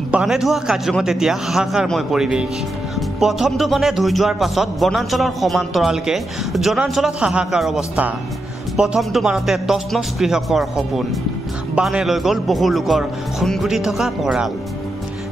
বানে ধোৱা কাজিৰঙাত এতিয়া হাহাকাৰময় পৰিৱেশ। প্ৰথমটো বানে ধুই যোৱাৰ পাছত বনাঞ্চলৰ সমান্তৰালকে জনাঞ্চলত হাহাকাৰ অৱস্থা। প্ৰথমটো বানতে তচনচ কৃষকৰ সপোন। বানে লৈ গ'ল বহু লোকৰ সোণগুটি থকা ভঁৰাল।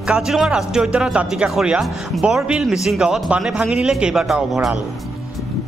কাজিৰঙা ৰাষ্ট্ৰীয় উদ্যানৰ দাঁতিকাষৰীয়া বৰবিল মিচিং গাঁৱত বানে ভাঙি নিলে কেইবাটাও ভঁৰাল।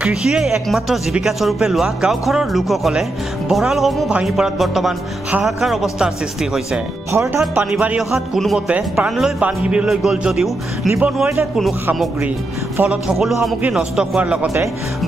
কৃষিয়ে একমাত্ৰ জীৱিকাস্বৰূপে লোৱা গাঁওখনৰ লোকসকলে ভঁৰালসমূহ ভাঙি পৰাত বৰ্তমান হাহাকাৰ অৱস্থাৰ সৃষ্টি হৈছে। হঠাৎ পানী বাঢ়ি অহাত কোনোমতে প্ৰাণ লৈ বান শিবিৰলৈ গ'ল যদিও নিব নোৱাৰিলে কোনো সামগ্ৰী। ফলত সকলো সামগ্ৰী নষ্ট হোৱাৰ লগতে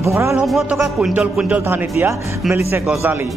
ভঁৰালসমূহত থকা কুইণ্টল কুইণ্টল ধান এতিয়া মেলিছে গজালি।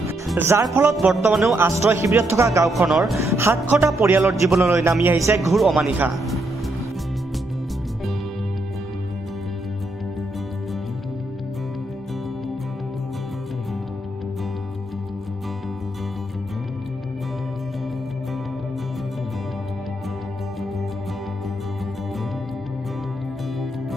যাৰ ফলত বৰ্তমানেও আশ্ৰয় শিবিৰত থকা গাঁওখনৰ সাতশটা পৰিয়ালৰ জীৱনলৈ নামি আহিছে ঘোৰ অমানিশা।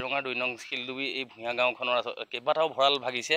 কাজিৰঙাৰ দুই নং শিলডুবি এই ভূঞা গাঁওখনৰ কেইবাটাও ভঁৰাল ভাগিছে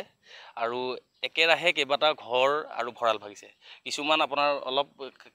আৰু একেৰাহে কেইবাটাও ঘৰ আৰু ভঁৰাল ভাগিছে। কিছুমান আপোনাৰ অলপ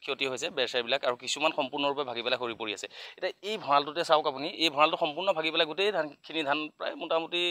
ক্ষতি হৈছে বেৰ চেৰবিলাক আৰু কিছুমান সম্পূৰ্ণৰূপে ভাগি পেলাই সৰি পৰি আছে। এতিয়া এই ভঁৰালটোতে চাওক আপুনি এই ভঁৰালটো সম্পূৰ্ণ ভাগি পেলাই গোটেই ধানখিনি ধান প্ৰায় মোটামুটি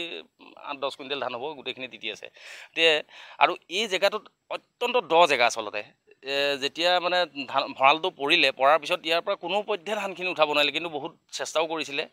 আঠ দহ কুইণ্টেল ধান হ'ব গোটেইখিনি তিতি আছে। এতিয়া আৰু এই জেগাটোত অত্যন্ত দ জেগা আচলতে। যেতিয়া মানে ধান ভঁৰালটো পৰিলে পৰাৰ পিছত ইয়াৰ পৰা কোনো পধ্যে ধানখিনি উঠাব নোৱাৰিলে কিন্তু বহুত চেষ্টাও কৰিছিলে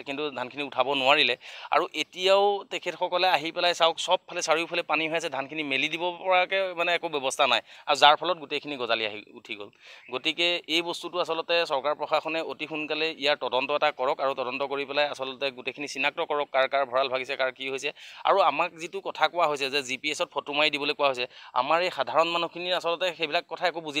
কিন্তু ধানখিনি উঠাব নোৱাৰিলে। আৰু এতিয়াও তেখেতসকলে আহি পেলাই চাওক চবফালে চাৰিওফালে পানী হৈ আছে ধানখিনি মেলি দিব পৰাকৈ মানে একো ব্যৱস্থা নাই। আৰু যাৰ ফলত গোটেইখিনি গজালি আহি উঠি গ'ল। গতিকে এই বস্তুটো আচলতে চৰকাৰ প্ৰশাসনে অতি সোনকালে ইয়াৰ তদন্ত এটা কৰক আৰু তদন্ত কৰি পেলাই আচলতে গোটেইখিনি চিনাক্ত কৰক কাৰ কাৰ ভঁৰাল ভাগিছে কাৰ কি হৈছে। আৰু আমাক যিটো কথা কোৱা হৈছে যে জি পি এছত ফটো মাৰি দিবলৈ কোৱা হৈছে আমাৰ এই সাধাৰণ মানুহখিনি আচলতে সেইবিলাক কথা একো বুজি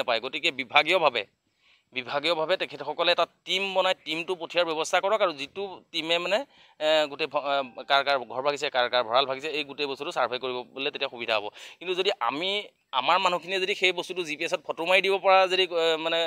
নাপায়। গতিকে বিভাগীয়ভাৱে বিভাগীয়ভাৱে তেখেতসকলে এটা টীম বনাই টীমটো পঠিওৱাৰ ব্যৱস্থা কৰক আৰু যিটো টীমে মানে গোটেই কাৰ কাৰ ঘৰ ভাগিছে কাৰ কাৰ ভঁৰাল ভাগিছে এই গোটেই বস্তুটো ছাৰ্ভে কৰিবলৈ তেতিয়া সুবিধা হ'ব। কিন্তু যদি আমি আমাৰ মানুহখিনিয়ে যদি সেই বস্তুটো জি পি এছত ফটো মাৰি দিব পৰা যদি মানে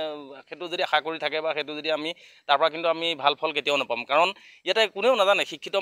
সেইটো যদি আশা কৰি থাকে বা সেইটো যদি আমি তাৰ পৰা কিন্তু আমি ভাল ফল কেতিয়াও নাপাম। কাৰণ ইয়াতে কোনেও নাজানে শিক্ষিত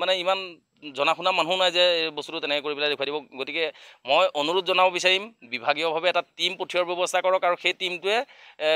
মানে ইমান জনা শুনা মানুহ নাই যে এই বস্তুটো তেনেকৈ কৰি পেলাই দেখুৱাই দিব। গতিকে মই অনুৰোধ জনাব বিচাৰিম বিভাগীয়ভাৱে এটা টীম পঠিওৱাৰ ব্যৱস্থা কৰক আৰু সেই টীমটোৱে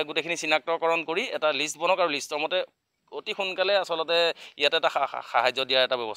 গোটেইখিনি চিনাক্তকৰণ কৰি এটা লিষ্ট বনাওক আৰু লিষ্টৰ মতে অতি সোনকালে আচলতে ইয়াতে এটা সাহাৰ্য দিয়াৰ এটা ব্যৱস্থা